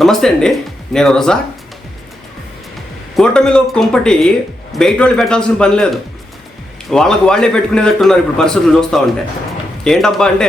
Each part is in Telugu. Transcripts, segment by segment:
నమస్తే అండి నేను రజా. కూటమిలో కుంపటి బయట వాళ్ళు పెట్టాల్సిన పని లేదు. వాళ్ళకు వాళ్ళే పెట్టుకునేటట్టున్నారు ఇప్పుడు పరిస్థితులు చూస్తూ ఉంటే. ఏంటబ్బా అంటే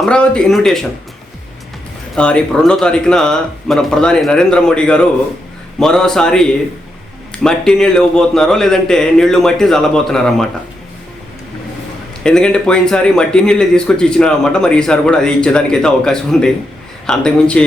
అమరావతి ఇన్విటేషన్ రేపు రెండో తారీఖున మన ప్రధాని నరేంద్ర మోడీ గారు మరోసారి మట్టి నీళ్ళు ఇవ్వబోతున్నారో లేదంటే నీళ్ళు మట్టి చల్లబోతున్నారన్నమాట. ఎందుకంటే పోయినసారి మట్టి నీళ్ళు తీసుకొచ్చి ఇచ్చినారన్నమాట మరి ఈసారి కూడా అది ఇచ్చేదానికైతే అవకాశం ఉంది. అంతకుమించి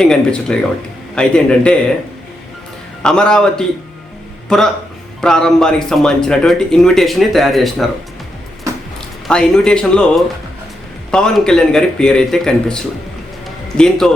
ఏం కనిపించట్లేదు కాబట్టి. అయితే ఏంటంటే అమరావతి పుర ప్రారంభానికి సంబంధించినటువంటి ఇన్విటేషన్ని తయారు చేసినారు. ఆ ఇన్విటేషన్లో పవన్ కళ్యాణ్ గారి పేరైతే కనిపిస్తుంది దీంతో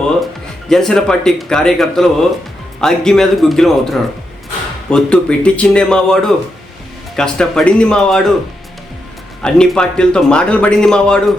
జనసేన పార్టీ కార్యకర్తలు అగ్గి మీద గుగ్గిలం అవుతున్నారు. ఒత్తు పెట్టించిందే మావాడు కష్టపడింది మావాడు అన్ని పార్టీలతో మాటలు పడింది మావాడు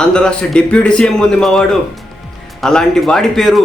ఆంధ్ర రాష్ట్ర డిప్యూటీ సీఎం ఉంది మావాడు అలాంటి వాడి పేరు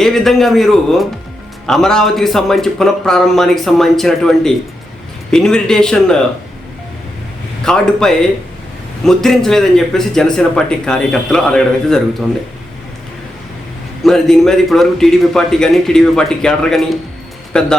ఏ విధంగా మీరు అమరావతికి సంబంధించి పునఃప్రారంభానికి సంబంధించినటువంటి ఇన్విటేషన్ కార్డుపై ముద్రించలేదని చెప్పేసి జనసేన పార్టీ కార్యకర్తలు అడగడం అయితే జరుగుతుంది. మరి దీని మీద ఇప్పటివరకు టీడీపీ పార్టీ కానీ టీడీపీ పార్టీ కేడర్ కానీ పెద్ద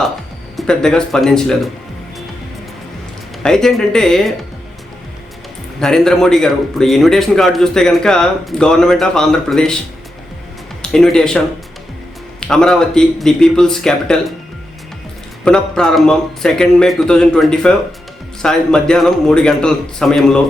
పెద్దగా స్పందించలేదు. అయితే ఏంటంటే నరేంద్ర మోడీ గారు ఇప్పుడు ఇన్విటేషన్ కార్డు చూస్తే కనుక government of Andhra Pradesh invitation Amaravati the people's capital పునఃప్రారంభం second May two thousand twenty five సాయం మధ్యాహ్నం మూడు గంటల సమయంలో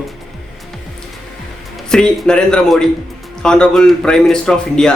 Shri Narendra Modi honourable prime minister of India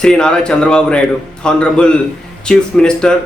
Shri Nara Chandrababu Naidu honourable chief minister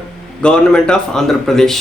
government of Andhra Pradesh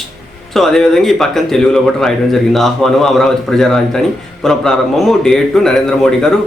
so అదేవిధంగా ఈ పక్కన తెలుగులో కూడా రాయడం జరిగింది. ఆహ్వానం అమరావతి ప్రజా రాజధాని పునఃప్రారంభము. డేటు నరేంద్ర మోడీ గారు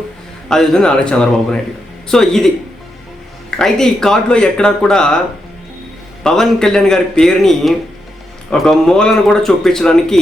అదేవిధంగా నారా చంద్రబాబు నాయుడు సో ఇది అయితే ఈ కార్డులో ఎక్కడా కూడా పవన్ కళ్యాణ్ గారి పేరుని ఒక మూలను కూడా చూపించడానికి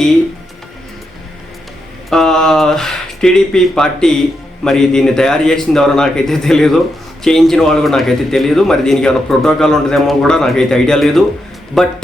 టీడీపీ పార్టీ మరి దీన్ని తయారు చేసింది ఎవరో నాకైతే తెలియదు చేయించిన వాళ్ళు కూడా నాకైతే తెలియదు మరి దీనికి ఏమైనా ప్రోటోకాల్ ఉంటుందేమో కూడా నాకైతే ఐడియా లేదు. బట్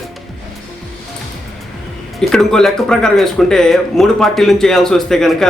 ఇక్కడ ఇంకో లెక్క ప్రకారం వేసుకుంటే మూడు పార్టీల నుంచి చేయాల్సి వస్తే కనుక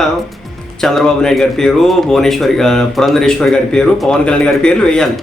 చంద్రబాబు నాయుడు గారి పేరు భువనేశ్వరి పురంధరేశ్వర్ పురంధరేశ్వరి గారి పేరు పవన్ కళ్యాణ్ గారి పేర్లు వేయాలి.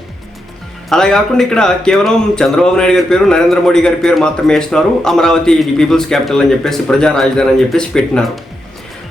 అలా కాకుండా ఇక్కడ కేవలం చంద్రబాబు నాయుడు గారి పేరు నరేంద్ర మోడీ గారి పేరు మాత్రమే వేస్తున్నారు. అమరావతి ది పీపుల్స్ క్యాపిటల్ అని చెప్పేసి ప్రజా రాజధాని అని చెప్పేసి పెట్టినారు.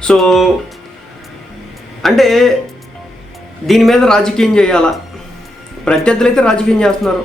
సో అంటే దీని మీద రాజకీయం చేయాలా? ప్రత్యర్థులు అయితే రాజకీయం చేస్తున్నారు.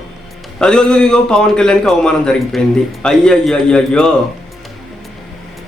అదిగో ఇదిగో పవన్ కళ్యాణ్కి అవమానం జరిగిపోయింది. అయ్యయ్యయ్యో!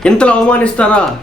ఇంతలో అవమానిస్తారా?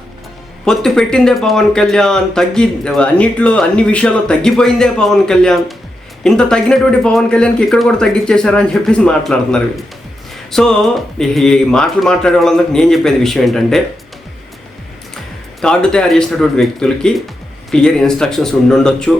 పొత్తు పెట్టిందే పవన్ కళ్యాణ్ తగ్గి అన్నిట్లో అన్ని విషయాల్లో తగ్గిపోయిందే పవన్ కళ్యాణ్. ఇంత తగ్గినటువంటి పవన్ కళ్యాణ్కి ఇక్కడ కూడా తగ్గించేశారా అని చెప్పేసి మాట్లాడుతున్నారు సో ఈ మాటలు మాట్లాడే వాళ్ళందరికీ నేను చెప్పేది విషయం ఏంటంటే కార్డు తయారు చేసినటువంటి వ్యక్తులకి క్లియర్ ఇన్స్ట్రక్షన్స్ ఉండుండొచ్చు.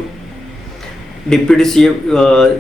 డిప్యూటీ సీఎం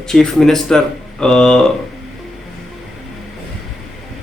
చీఫ్ మినిస్టర్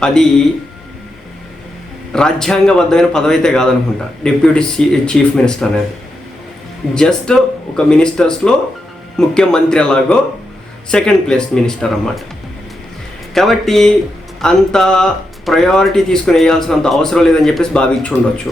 అది రాజ్యాంగబద్ధమైన పదవి అయితే కాదనుకుంటా. డిప్యూటీ సీ చీఫ్ మినిస్టర్ అనేది. జస్ట్ ఒక మినిస్టర్స్లో ముఖ్యమంత్రి అలాగో సెకండ్ ప్లేస్ మినిస్టర్ అన్నమాట. కాబట్టి అంత ప్రయారిటీ తీసుకుని వేయాల్సినంత అవసరం లేదని చెప్పేసి భావించి ఉండొచ్చు.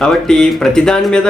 కాబట్టి ప్రతిదాని మీద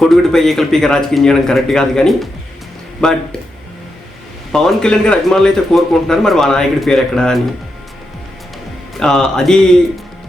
కొడుగుడిపై ఏకల్పీక రాజకీయం చేయడం కరెక్ట్ కాదు కానీ బట్ పవన్ కళ్యాణ్ గారు అభిమానులు అయితే కోరుకుంటున్నారు మరి మా నాయకుడి పేరు ఎక్కడ అని. అది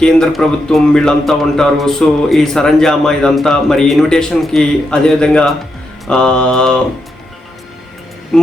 కేంద్ర ప్రభుత్వం వీళ్ళంతా ఉంటారు. సో ఈ సరంజామా ఇదంతా మరి ఇన్విటేషన్కి అదేవిధంగా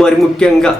మరి ముఖ్యంగా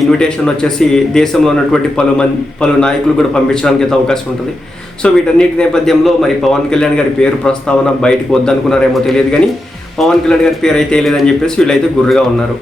ఇన్విటేషన్ వచ్చేసి దేశంలో ఉన్నటువంటి పలు మంది పలు నాయకులు కూడా పంపించడానికి అయితే అవకాశం ఉంటుంది. సో వీటన్నిటి నేపథ్యంలో మరి పవన్ కళ్యాణ్ గారి పేరు ప్రస్తావన బయటకు వద్దనుకున్నారేమో తెలియదు కానీ పవన్ కళ్యాణ్ గారి పేరు అయితే లేదని చెప్పేసి వీళ్ళైతే గుర్రుగా ఉన్నారు.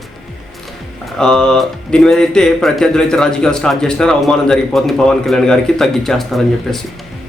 దీని మీద అయితే ప్రత్యర్థులు అయితే రాజకీయాలు స్టార్ట్ చేసినారు. అవమానం జరిగిపోతుంది. పవన్ కళ్యాణ్ గారికి తగ్గించేస్తారని చెప్పేసి.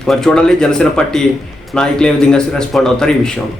మరి చూడాలి జనసేన పార్టీ నాయకులు ఏ విధంగా రెస్పాండ్ అవుతారు ఈ విషయంలో.